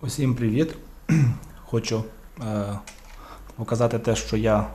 Усім привіт! Хочу е, показати те, що я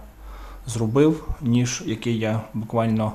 зробив, ніж який я буквально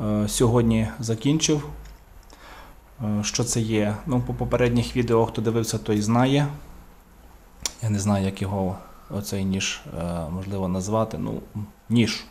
е, сьогодні закінчив. Е, що це є? Ну, по попередніх відео, хто дивився, той знає. Я не знаю, як його оцей ніж е, можливо назвати. Ну, ніж.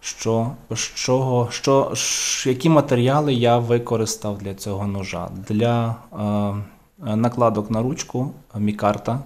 Що, що, що, які матеріали я використав для цього ножа? Для е, накладок на ручку мікарта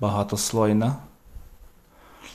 багатослойна,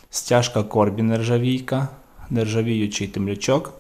стяжка корбі нержавійка, нержавіючий темлячок,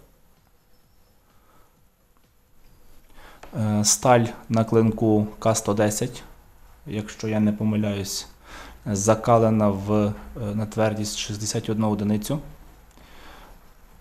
е, сталь на клинку К110, якщо я не помиляюсь, закалена в, е, на твердість 61 одиницю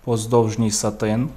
поздовжній сатин.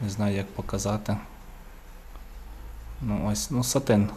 Не знаю, як показати. Ну, ось, ну, сатин.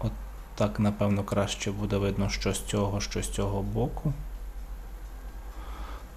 От так, напевно, краще буде видно, що з цього, що з цього боку.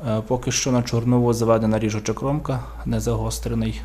Е, поки що на чорнову заведена ріжуча кромка, не загострений.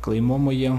Клеймо моє.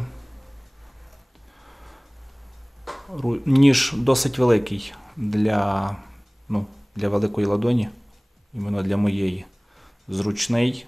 Ру- Ніж досить великий для, ну, для великої ладоні, іменно для моєї. Зручний,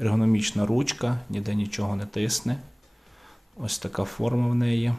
ергономічна ручка, ніде нічого не тисне. Ось така форма в неї.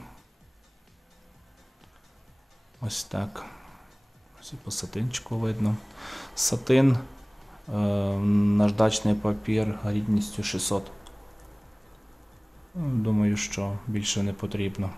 Ось так. Ось по сатинчику видно. Сатин, е, наждачний папір рідністю 600. Ну, Думаю, що більше не потрібно.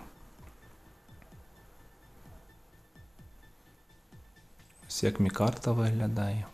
Ось як мікарта виглядає.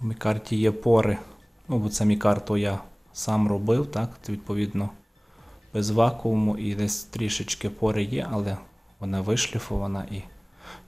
У мікарті є пори. Ну, бо це мікарту я сам робив, так? Це, відповідно, без вакууму і десь трішечки пори є, але вона вишліфована і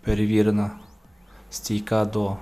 перевірена, стійка до е,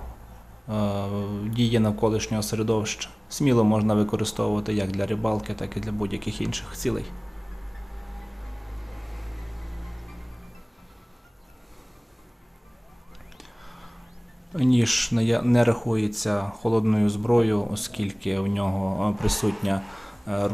дії навколишнього середовища. Сміло можна використовувати як для рибалки, так і для будь-яких інших цілей. Ніж не рахується холодною зброєю, оскільки у нього е, присутня е,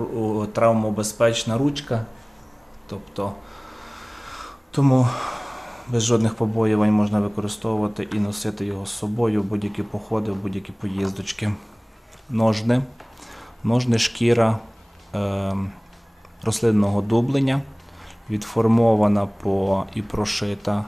травмобезпечна ручка. Тобто, тому без жодних побоювань можна використовувати і носити його з собою в будь-які походи, в будь-які поїздочки. Ножни. Ножни шкіра е, рослинного дублення, відформована по і прошита,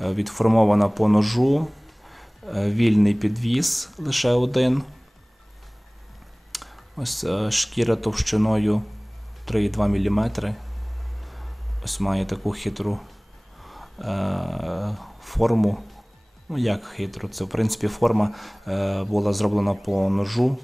е, відформована по ножу. Е, Вільний підвіс лише один. Ось е, шкіра товщиною 3,2 мм. Ось має таку хитру е, форму. Ну, як хитру? Це, в принципі, форма була зроблена по ножу.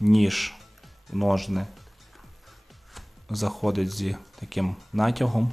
Ніж ножне заходить зі таким натягом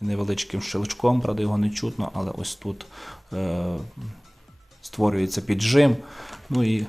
і невеличким щелчком, правда, його не чутно, але ось тут. Створюється піджим. Ну і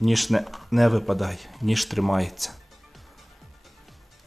ніж не, не випадає, ніж тримається.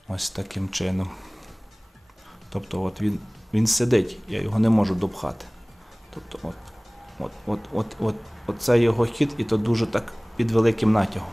Ось таким чином. Тобто от він, він сидить, я його не можу допхати. Тобто от, от, от, от, от, от це його хід, і то дуже так під великим натягом.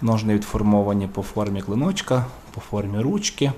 Ножни відформовані по формі клиночка, по формі ручки.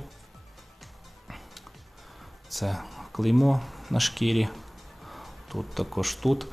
Це клеймо на шкірі. Тут також тут.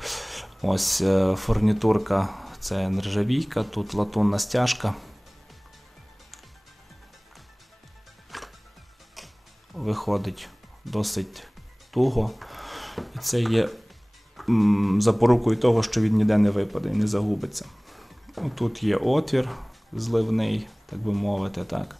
Ось е, фурнітурка це нержавійка, тут латунна стяжка. Виходить досить туго. І це є запорукою того, що він ніде не випаде і не загубиться. Тут є отвір зливний, так би мовити, так.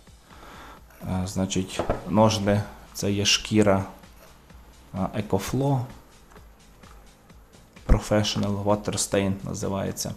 Е, Значить, ножни це є шкіра EcoFlow. Professional Water Stain називається.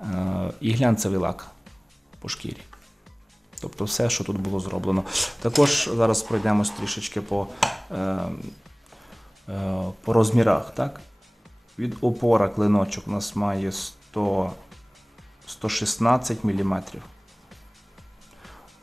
Е, І глянцевий лак по шкірі. Тобто все, що тут було зроблено. Також зараз пройдемось трішечки по, е, е, по розмірах. Так? Від опора клиночок у нас має 100, 116 мм.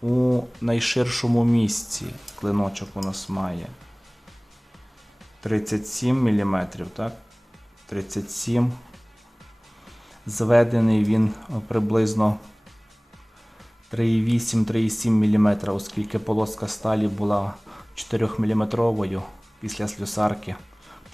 У найширшому місці клиночок у нас має 37 мм, так? 37. Зведений він е, приблизно 3,8-3,7 мм, оскільки полоска сталі була 4 мм після слюсарки.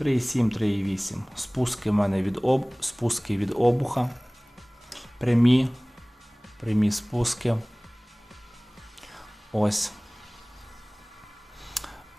3,7-3,8. Спуски в мене від об... спуски від обуха. Прямі. Прямі спуски. Ось.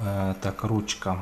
Е, так, ручка.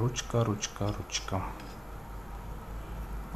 Ручка, ручка, ручка.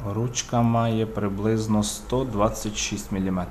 Ручка має приблизно 126 мм.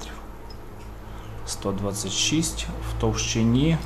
126 в товщині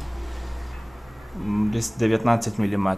десь 19 мм.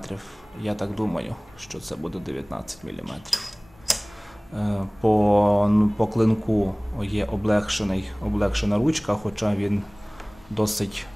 Я так думаю, що це буде 19 мм. Е, По, ну, по клинку є облегшений, облегшена ручка, хоча він досить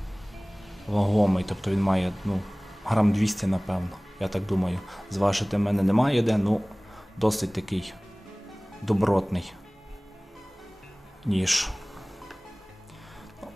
вагомий, тобто він має ну, грам 200, напевно. Я так думаю. Зважити в мене немає де, ну досить такий добротний ніж.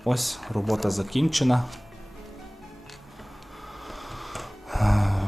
Ось робота закінчена.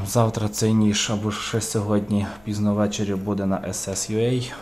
Завтра цей ніж або ще сьогодні пізно ввечері буде на SSUA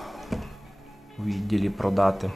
у відділі продати.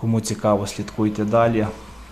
Кому цікаво, слідкуйте далі.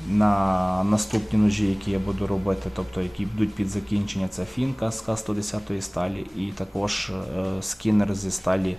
На наступні ножі, які я буду робити, тобто які йдуть під закінчення, це фінка з К110 сталі і також е, скінер зі сталі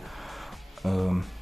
е,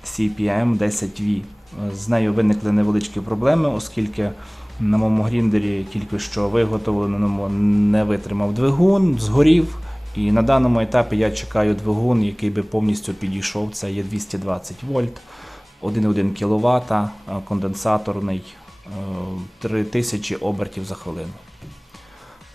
CPM 10V. Е, З нею виникли невеличкі проблеми, оскільки на моєму гріндері тільки що виготовленому не витримав двигун, згорів. І на даному етапі я чекаю двигун, який би повністю підійшов. Це є 220 вольт, 1,1 кВт, конденсаторний, 3000 обертів за хвилину.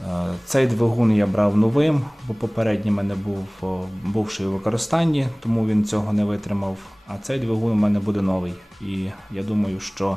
Е, Цей двигун я брав новим, бо попередній в мене був о, бувший у використанні, тому він цього не витримав. А цей двигун у мене буде новий. І я думаю, що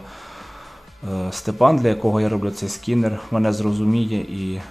е, Степан, для якого я роблю цей скінер, мене зрозуміє і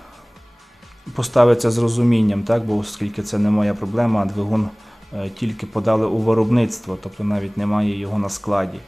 поставиться з розумінням, так? бо оскільки це не моя проблема, двигун е, тільки подали у виробництво, тобто навіть немає його на складі.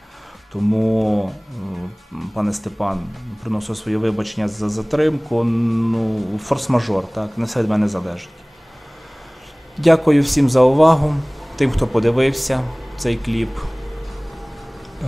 Тому, е, пане Степан, приношу своє вибачення за затримку. Ну, форс-мажор, так, не все від мене залежить. Дякую всім за увагу, тим, хто подивився цей кліп.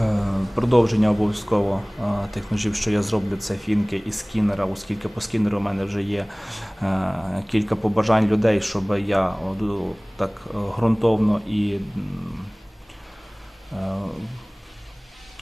Е, Продовження обов'язково е, тих ножів, що я зроблю, це фінки і скінера, оскільки по скінеру у мене вже є кілька побажань людей, щоб я так ґрунтовно і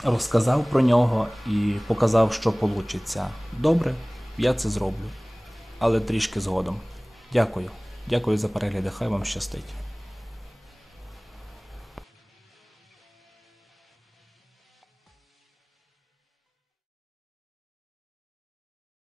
розказав про нього і показав, що вийде. Добре, я це зроблю, але трішки згодом. Дякую. Дякую за перегляди, хай вам щастить.